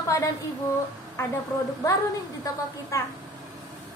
Bapak dan Ibu, ada produk baru nih di toko kita.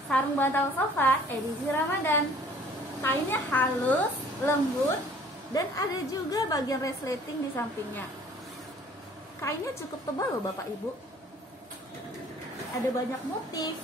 Sarung bantal sofa edisi Ramadan. Kainnya halus, lembut, dan ada juga bagian resleting di sampingnya. Kainnya cukup tebal loh Bapak Ibu. Ada banyak motif.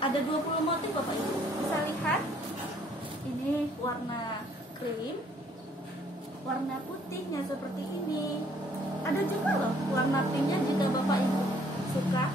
Ada 20 motif Bapak Ibu. Bisa lihat. Ini warna krim, warna putihnya seperti ini ada juga loh warna pinknya jika bapak ibu suka.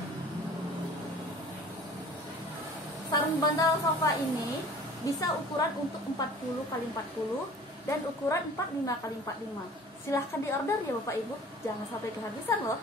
Sarung bantal sofa ini bisa ukuran untuk 40 kali 40 dan ukuran 45 kali 45 silahkan diorder ya bapak ibu. Jangan sampai kehabisan loh.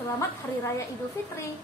Selamat hari raya idul fitri